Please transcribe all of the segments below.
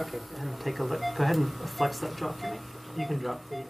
Okay. And take a look. Go ahead and flex that jaw for me. You can drop the.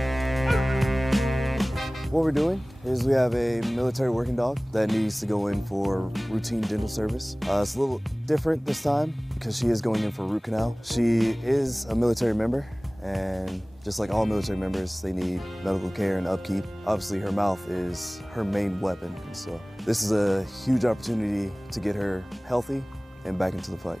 What we're doing is we have a military working dog that needs to go in for routine dental service. Uh, it's a little different this time because she is going in for root canal. She is a military member and just like all military members, they need medical care and upkeep. Obviously her mouth is her main weapon. So this is a huge opportunity to get her healthy and back into the fight.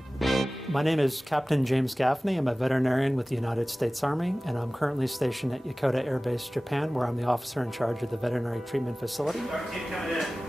My name is Captain James Gaffney. I'm a veterinarian with the United States Army, and I'm currently stationed at Yokota Air Base, Japan, where I'm the officer in charge of the veterinary treatment facility.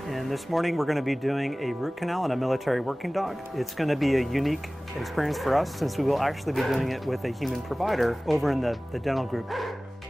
And this morning we're going to be doing a root canal on a military working dog. It's going to be a unique experience for us since we will actually be doing it with a human provider over in the, the dental group.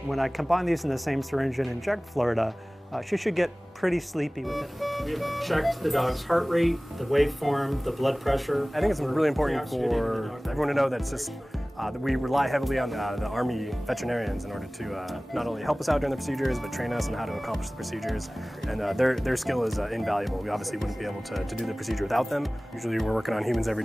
When I combine these in the same syringe and inject Fflorida, uh, she should get pretty sleepy with it. We have checked the dog's heart rate, the waveform, the blood pressure. I think it's really important We're oxygenating the for everyone to know that it's just uh, that we rely heavily on uh, the Army veterinarians in order to uh, not only help us out during the procedures, but train us on how to accomplish the procedures. And uh, their, their skill is uh, invaluable. We obviously wouldn't be able to, to do the procedure without them. Usually we're working on humans every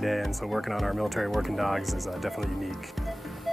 day, and so working on our military working dogs is uh, definitely unique.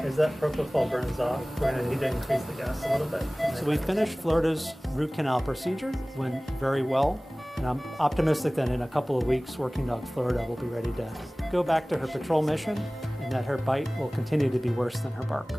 As that propofol burns off, we're going to need to increase the gas a little bit. So we finished Fflorida's root canal procedure, went very well, and I'm optimistic that in a couple of weeks, Working Dog Fflorida will be ready to go back to her patrol mission and that her bite will continue to be worse than her bark.